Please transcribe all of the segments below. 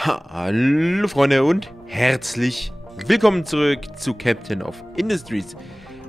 Hallo Freunde und herzlich willkommen zurück zu Captain of Industries.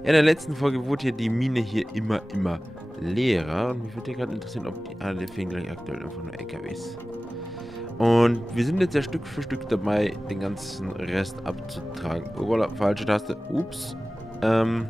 In der letzten Folge wurde ja die Mine hier immer, immer leerer. Und mich würde gerade interessieren, ob die... Ah, der fehlen gleich aktuell einfach nur LKWs. Und wir sind jetzt ja Stück für Stück dabei, den ganzen Rest abzutragen. Oh, falsche Taste. Ups. Ähm,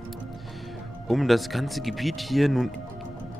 um das ganze Gebiet hier nun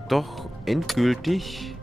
doch endgültig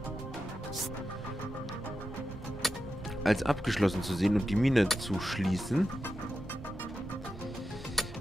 als abgeschlossen zu sehen und die Mine zu schließen.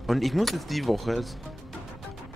Und ich muss jetzt die Woche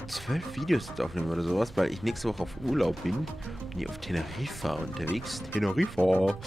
zwölf Videos aufnehmen oder sowas, weil ich nächste Woche auf Urlaub bin. Bin hier auf Teneriffa unterwegs. Teneriffa.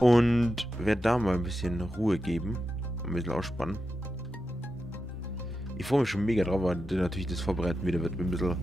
Und werde da mal ein bisschen Ruhe geben. Ein bisschen ausspannen. Ich freue mich schon mega drauf, weil natürlich das Vorbereiten wieder wird ein bisschen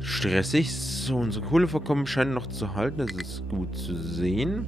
stressig. So, unsere Kohlevorkommen scheinen noch zu halten. Das ist gut zu sehen.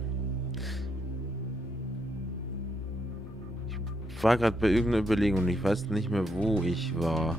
War gerade bei irgendeiner Überlegung und ich weiß nicht mehr, wo ich war.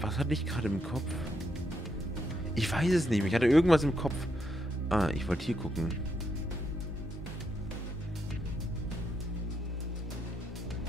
Was hatte ich gerade im Kopf? Ich weiß es nicht. Ich hatte irgendwas im Kopf. Ah, ich wollte hier gucken.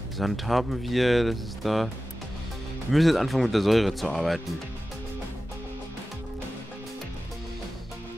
Sand haben wir. Das ist da. Wir müssen jetzt anfangen mit der Säure zu arbeiten.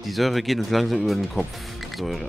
Die Säure geht uns langsam über den Kopf. Säure.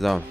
So.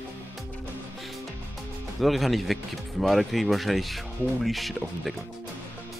Säure kann ich wegkippen, aber da kriege ich wahrscheinlich holy shit auf den Deckel.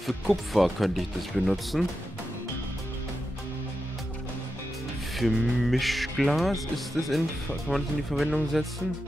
Für Kupfer könnte ich das benutzen. Für Mischglas ist das in, kann man das in die Verwendung setzen.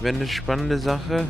Wäre eine spannende Sache.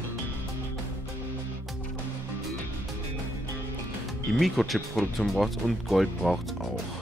Die Mikrochip-Produktion braucht es und Gold braucht es auch.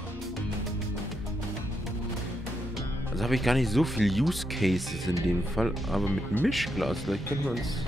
Also habe ich gar nicht so viel Use Cases in dem Fall, aber mit Mischglas, vielleicht können wir uns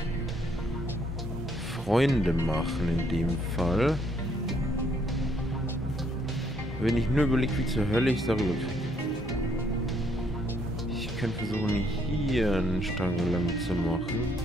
Freunde machen in dem Fall. Wenn ich nur überlege, wie zur Hölle ich darüber kriege. Ich könnte versuchen, hier einen Strang lang zu machen.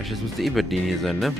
Das müsste eh bei denen hier sein, ne?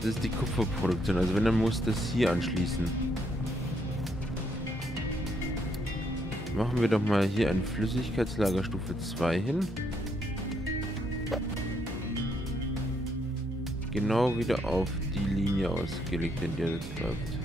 Das ist die Kupferproduktion. Also wenn, dann muss das hier anschließen. Machen wir doch mal hier eine Flüssigkeitslagerstufe 2 hin. Genau wieder auf die Linie ausgelegt, in der das läuft.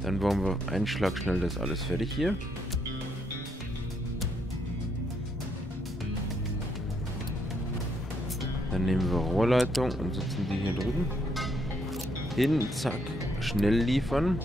Dann bauen wir einen Schlag schnell das alles fertig hier. Dann nehmen wir Rohrleitung und setzen die hier drüben hin. Zack schnell liefern.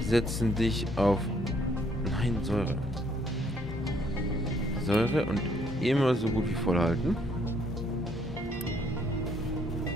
Setzen dich auf... Nein, Säure. Säure und immer so gut wie voll halten.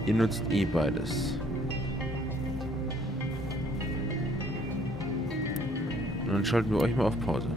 Ihr nutzt eh beides. Und dann schalten wir euch mal auf Pause.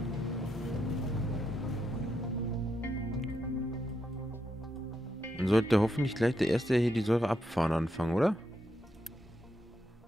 Sollte hoffentlich gleich der Erste hier die Säure abfahren anfangen, oder?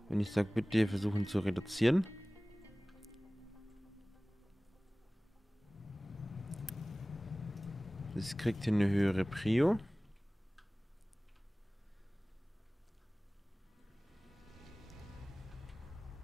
Wenn ich sage, bitte versuchen zu reduzieren. Das kriegt hier eine höhere Prio.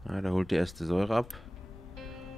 Ah, da holt der erste Säure ab.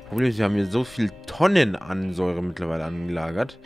Problem ist, wir haben hier so viel Tonnen an Säure mittlerweile angelagert,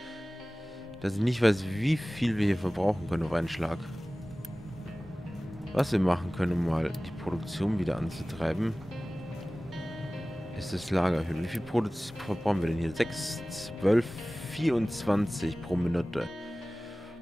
dass ich nicht weiß, wie viel wir hier verbrauchen können auf einen Schlag. Was wir machen können, um mal die Produktion wieder anzutreiben, ist das Lagerhülle. Wie viel verbrauchen wir denn hier? 6, 12, 24 pro Minute.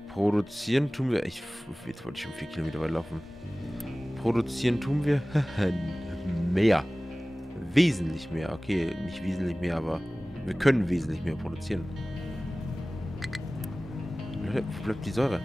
Produzieren tun wir... Ich, jetzt wollte ich schon 4 Kilometer weit laufen. Produzieren tun wir mehr. Wesentlich mehr. Okay, nicht wesentlich mehr, aber wir können wesentlich mehr produzieren. Wo bleibt die Säure?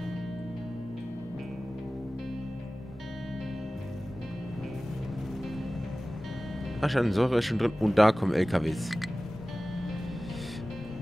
Säure ist schon drin. Und da kommen LKWs.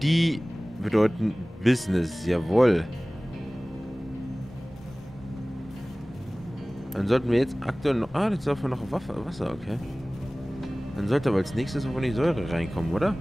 Die bedeuten Business. Jawohl. Dann sollten wir jetzt aktuell noch... Ah, jetzt laufen wir noch Waffe, Wasser, okay. Dann sollte aber als nächstes auch die Säure reinkommen, oder?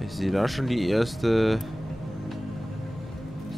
Ich sehe da schon die erste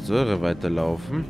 Säure weiterlaufen.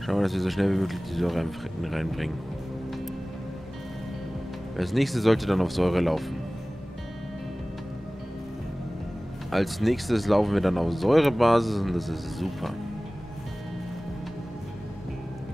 Schauen wir, dass wir so schnell wie möglich die Säure reinbringen. Das nächste sollte dann auf Säure laufen. Als nächstes laufen wir dann auf Säurebasis und das ist super.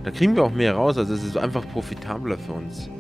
Da kriegen wir auch mehr raus, also es ist einfach profitabler für uns.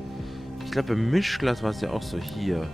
Ich glaube, im Mischglas war es ja auch so hier.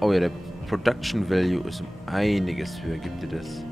Oh ja, der Production Value ist um einiges höher, gibt dir das.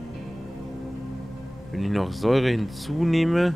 Wenn ich noch Säure hinzunehme...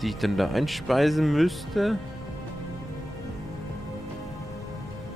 Die ich dann da einspeisen müsste...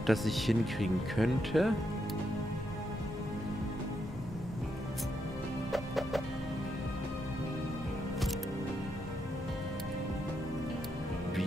Dass ich hinkriegen könnte...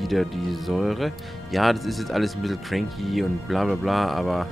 wieder die Säure. Ja, das ist jetzt alles ein bisschen cranky und bla bla bla, aber...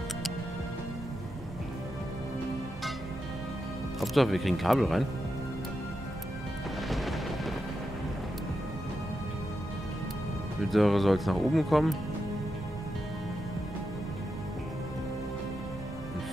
Hauptsache, wir kriegen Kabel rein. Mit Säure soll es nach oben kommen.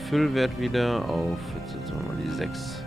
Füllwert wieder auf, jetzt setzen wir mal die 6.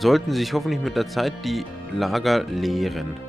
Sollten sich hoffentlich mit der Zeit die Lager leeren.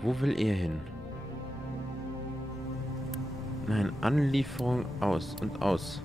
Wo will er hin? Nein, Anlieferung aus und aus.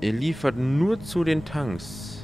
Er liefert nur zu den Tanks.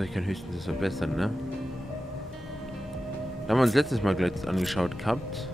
Also ich kann höchstens das verbessern, ne? Da haben wir uns letztes Mal gleich angeschaut gehabt.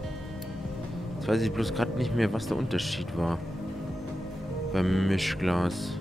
Jetzt weiß ich bloß gerade nicht mehr, was der Unterschied war. Beim Mischglas.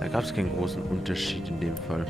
Da gab es keinen großen Unterschied in dem Fall.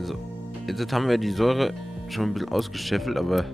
So. Jetzt haben wir die Säure schon ein bisschen ausgeschäffelt, aber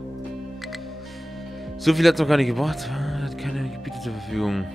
so viel hat es noch gar nicht gebraucht. Hat keine Gebiete zur Verfügung.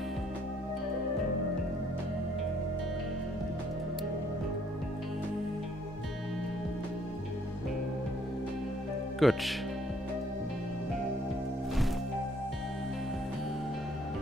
Gut.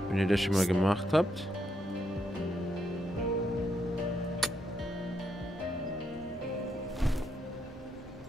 Wenn ihr das schon mal gemacht habt.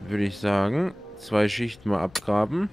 Würde ich sagen, zwei Schichten mal abgraben.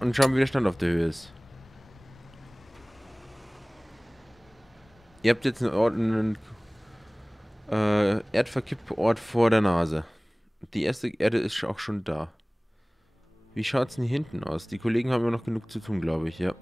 Und schauen, wie der Stand auf der Höhe ist. Ihr habt jetzt einen, Ort, einen äh, Erdverkipport vor der Nase. Die erste Erde ist auch schon da. Wie schaut es denn hier hinten aus? Die Kollegen haben immer noch genug zu tun, glaube ich, ja.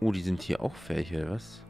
Oh, die sind hier auch oder was?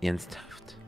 Ernsthaft?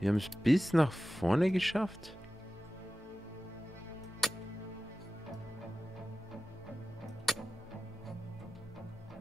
Wir haben es bis nach vorne geschafft.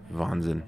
Wahnsinn.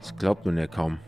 Das glaubt man ja kaum.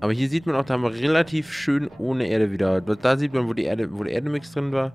Aber hier sieht man auch, da haben wir relativ schön ohne Erde wieder. Da sieht man, wo die Erde, wo der Erdemix drin war.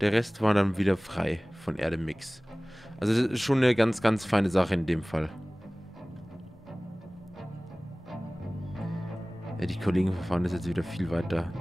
Der Rest war dann wieder frei von Erdemix. Also das ist schon eine ganz, ganz feine Sache in dem Fall. Ja, die Kollegen verfahren das jetzt wieder viel weiter.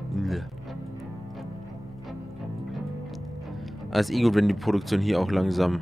Als gut, wenn die Produktion hier auch langsam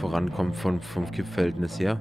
vorankommt von, vom Kippverhältnis her.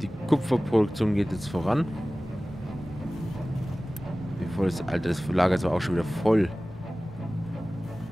Die Kupferproduktion geht jetzt voran voll ist. Alter, das Lager ist aber auch schon wieder voll.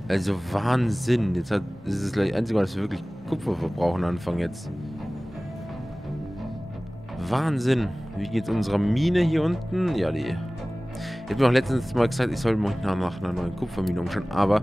Also Wahnsinn. Jetzt hat, das ist das einzige Mal, dass wir wirklich Kupfer verbrauchen anfangen jetzt. Wahnsinn. Wie geht's unserer Mine hier unten? Ja, die... Ich habe mir auch letztens mal gesagt, ich soll mal nach, einer neuen Kupfermine umschauen, aber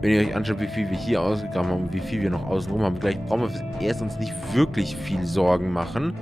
Wenn ihr euch anschaut, wie viel wir hier ausgegraben haben und wie viel wir noch außenrum haben, gleich brauchen wir erst uns nicht wirklich viel Sorgen machen.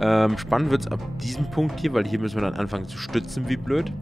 Ähm, spannend wird es ab diesem Punkt hier, weil hier müssen wir dann anfangen zu stützen, wie blöd.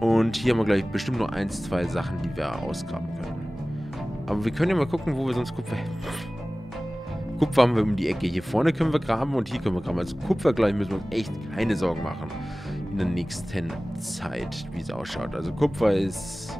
Und hier haben wir gleich bestimmt nur eins, zwei Sachen, die wir ausgraben können. Aber wir können ja mal gucken, wo wir sonst Kupfer. Kupfer haben wir um die Ecke. Hier vorne können wir graben und hier können wir graben. Also Kupfer gleich müssen wir uns echt keine Sorgen machen. In der nächsten Zeit, wie es ausschaut. Also Kupfer ist...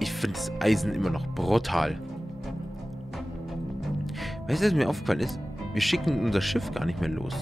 Ich finde das Eisen immer noch brutal. Weißt du, was mir aufgefallen ist? Wir schicken unser Schiff gar nicht mehr los.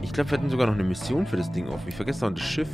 Ich glaube, wir hatten sogar noch eine Mission für das Ding auf. Ich vergesse noch das Schiff.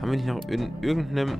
Haben wir nicht noch in irgendeinem...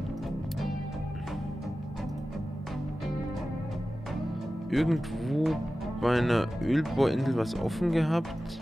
Irgendwo bei einer Ölbohrinsel was offen gehabt?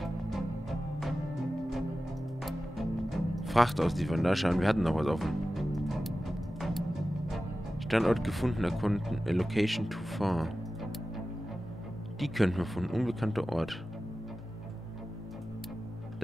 Fracht ausliefern, da schauen, wir hatten noch was offen. Standort gefunden, erkunden, a location too far. Die könnten wir von unbekannter Ort.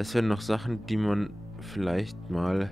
Das wären noch Sachen, die man vielleicht mal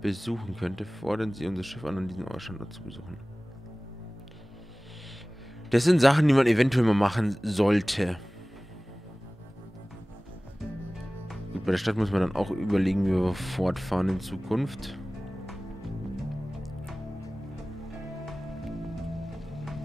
besuchen könnte. Fordern Sie unser Schiff an, an diesem Standort zu besuchen. Das sind Sachen, die man eventuell mal machen sollte. Gut, bei der Stadt muss man dann auch überlegen, wie wir fortfahren in Zukunft.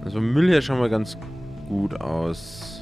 Also Müll hier schon mal ganz gut aus.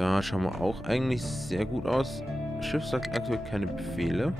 Da schauen wir auch eigentlich sehr gut aus. Schiff sagt aktuell keine Befehle.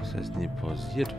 Was heißt denn hier pausiert?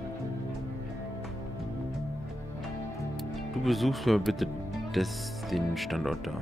Du besuchst mir bitte das, den Standort da.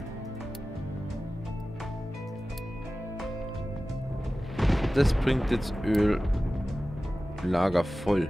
Das bringt jetzt Öl Lager voll.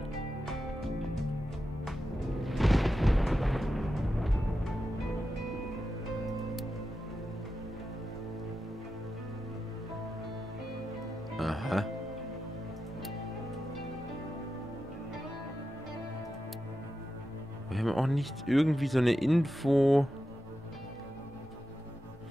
Irgendwie so eine Info.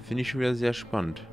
Finde ich schon wieder sehr spannend.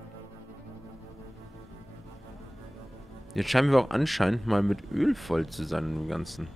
Jetzt scheinen wir auch anscheinend mal mit Öl voll zu sein im Ganzen.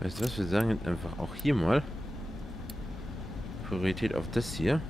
Weißt du was, wir sagen jetzt einfach auch hier mal Priorität auf das hier.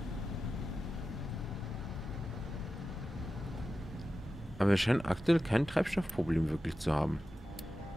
Aber wir scheinen aktuell kein Treibstoffproblem wirklich zu haben.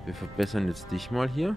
Wir verbessern jetzt dich mal hier.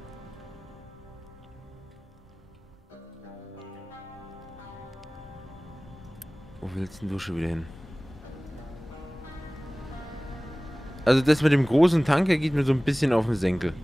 Wo willst du schon wieder hin? Also das mit dem großen Tanker geht mir so ein bisschen auf den Senkel.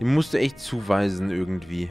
Den musst du echt zuweisen irgendwie.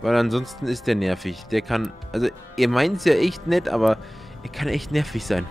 Weil ansonsten ist der nervig. Der kann... Also, ihr meint es ja echt nett, aber er kann echt nervig sein.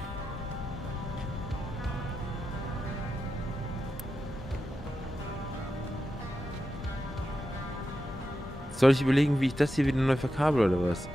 Soll ich überlegen, wie ich das hier wieder neu verkabel oder was?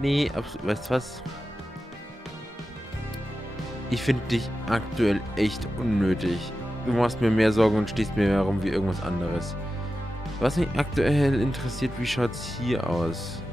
Nee, weißt du was? Ich finde dich aktuell echt unnötig. Du machst mir mehr Sorgen und stehst mir mehr rum wie irgendwas anderes. Was mich aktuell interessiert, wie schaut's hier aus?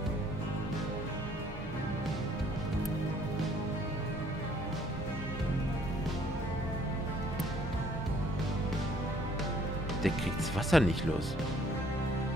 Wasser nicht los.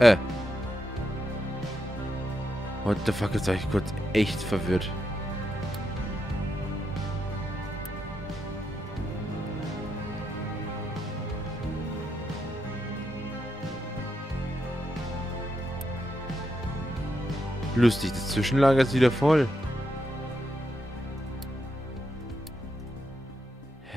Äh, What the fuck, jetzt war ich kurz echt verwirrt. Lustig, das Zwischenlager ist wieder voll.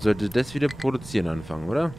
So, sollte das wieder produzieren anfangen, oder?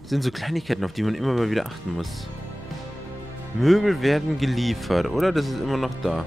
Das sind so Kleinigkeiten, auf die man immer mal wieder achten muss. Möbel werden geliefert, oder? Das ist immer noch da.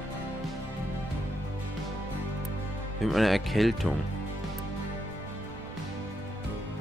Wir haben eine Erkältung.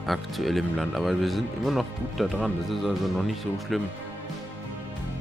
Aktuell im Land. Aber wir sind immer noch gut da dran. Das ist also noch nicht so schlimm.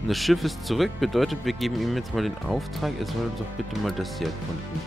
Und das Schiff ist zurück, bedeutet, wir geben ihm jetzt mal den Auftrag, er soll uns doch bitte mal das hier erkunden.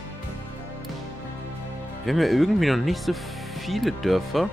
Wir haben ja irgendwie noch nicht so viele Dörfer.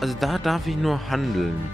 Also da darf ich nur handeln.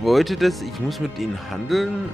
Wollte das, ich muss mit ihnen handeln,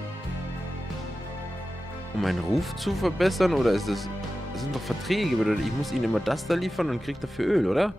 um meinen Ruf zu verbessern? Oder ist das, das sind doch Verträge, bedeutet, ich muss ihnen immer das da liefern und krieg dafür Öl, oder?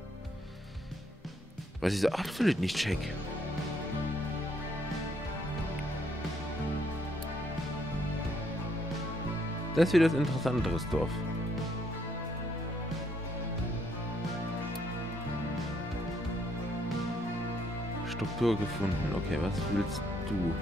Was ich so absolut nicht check. Das ist wieder das interessanteres Dorf. Struktur gefunden. Okay, was willst du?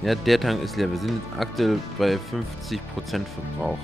Ja, der Tank ist leer. Wir sind aktuell bei 50% Verbrauch.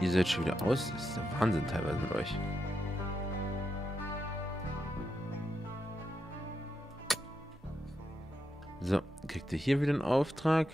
Ihr seid schon wieder aus. Das ist der Wahnsinn teilweise mit euch. So, kriegt ihr hier wieder einen Auftrag.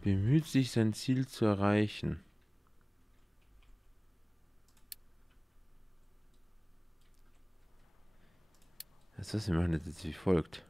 Bemüht sich, sein Ziel zu erreichen. Das ist, wir machen das jetzt wie folgt.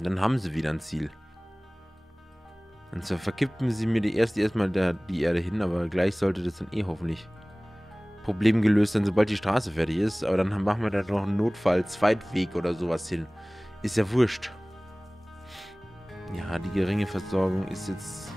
Dann haben sie wieder ein Ziel. Und zwar verkippen sie mir die erste erstmal der, die Erde hin, aber gleich sollte das dann eh hoffentlich Problem gelöst sein, sobald die Straße fertig ist. Aber dann machen wir da noch einen Notfall-Zweitweg oder sowas hin. Ist ja wurscht. Ja, die geringe Versorgung ist jetzt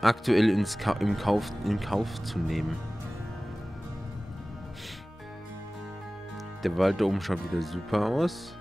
aktuell ins Ka im, Kauf, in Kauf zu nehmen. Der Wald da oben schaut wieder super aus.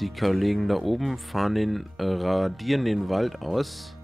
Die Kollegen da oben fahren den, äh, radieren den Wald aus.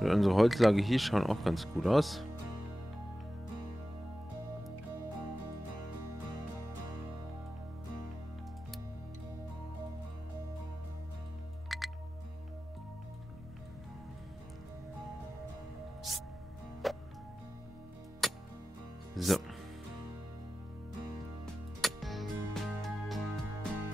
Und unsere Holzlage hier schauen auch ganz gut aus.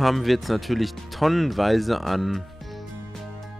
Haben wir jetzt natürlich tonnenweise an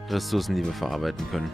Ressourcen, die wir verarbeiten können.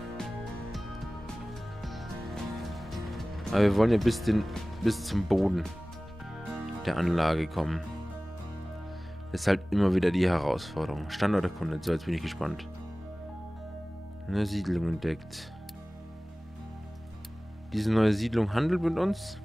Aber wir wollen ja bis, den, bis zum Boden der Anlage kommen. Das ist halt immer wieder die Herausforderung. Standort erkundet. So, jetzt bin ich gespannt. Eine Siedlung entdeckt. Diese neue Siedlung handelt mit uns.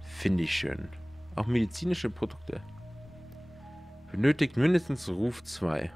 Finde ich schön. Auch medizinische Produkte. Benötigt mindestens Ruf 2.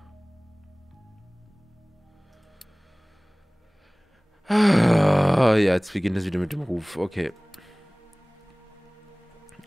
Ah, ja, jetzt beginnt es wieder mit dem Ruf. Okay.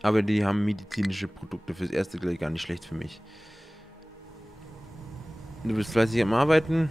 Aber die haben medizinische Produkte fürs erste gleich gar nicht schlecht für mich. Du bist fleißig am Arbeiten.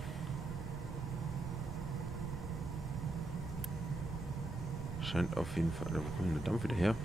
Scheint auf jeden Fall. Wo kommt der Dampf wieder her?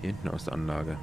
Hier hinten aus der Anlage.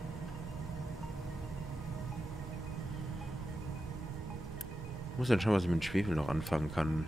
Muss dann schauen, was ich mit Schwefel noch anfangen kann.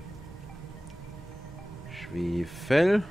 Schwefel.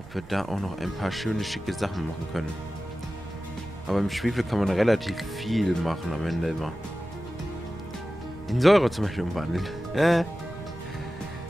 Ob wir da auch noch ein paar schöne, schicke Sachen machen können. Aber im Schwefel kann man relativ viel machen am Ende immer. In Säure zum Beispiel umwandeln.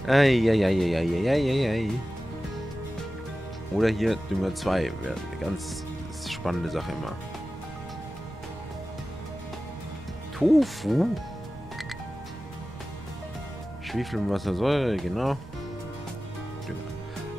Eieieiei. Oder hier Dünger 2. Wäre eine ganz spannende Sache immer. Tofu? Schwefel und Wassersäure, genau.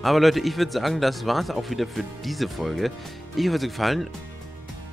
Aber Leute, ich würde sagen, das war es auch wieder für diese Folge. Ich hoffe, es hat gefallen.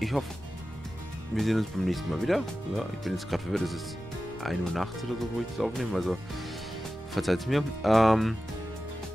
Ich hoffe, wir sehen uns beim nächsten Mal wieder. Ja, ich bin jetzt gerade verwirrt, es ist 1 Uhr nachts oder so, wo ich das aufnehme. Also, verzeiht es mir. Ähm,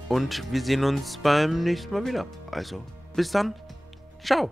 und wir sehen uns beim nächsten Mal wieder. Also, bis dann. Ciao.